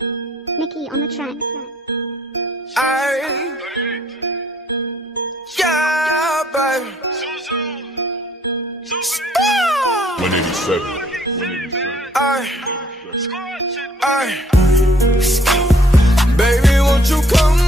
Mickey on the track. I, yeah, baby. 187. 187. I, I, baby, won't you come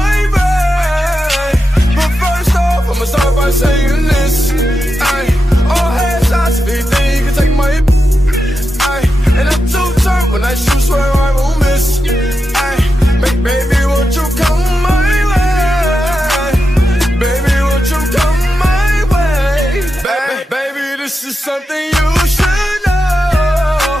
this is something you should know.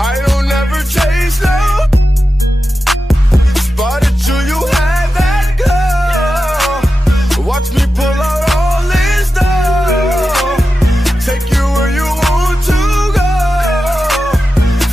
I don't ever chase no. Spotted you, you had that girl. Watch me pull out all this dough. Take you where you want to go.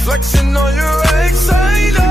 Flexing on your ex, I know.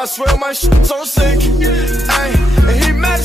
I swear my shit's on sync. Ay, and he mad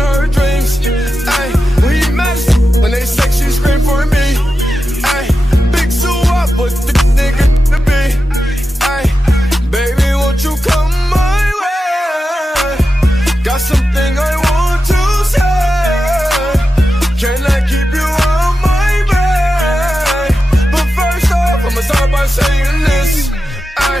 this. I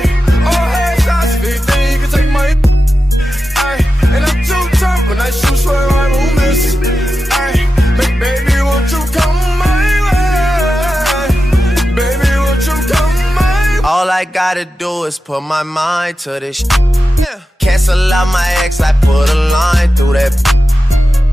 all if you can take my I and I'm too tough when I shoot, swear I won't miss. I baby, won't you come my way? Baby, won't you come my way? All I gotta do is put my mind to this. sh- Cancel out my ex, I put a line through that.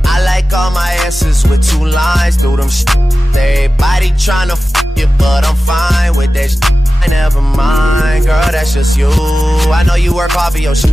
I like all my asses with two lines through them. Everybody tryna f you, but I'm fine with that. Girl, that's just you. I know you work hard for your shit.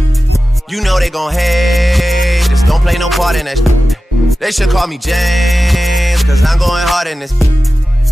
You know they gon' hate. Just don't play no part in that. sh- They should call me James, cause I'm going hard in this.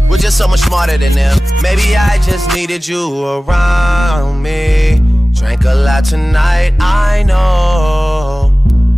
We're just so much smarter than them. Maybe I just needed you around me. Drank a lot tonight, I know.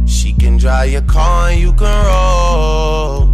She can drive your car and you can roll.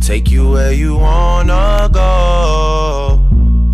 Take you where you wanna go.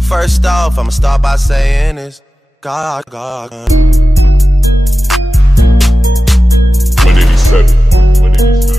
First off, I'ma start by saying this. God, God. 187. 187.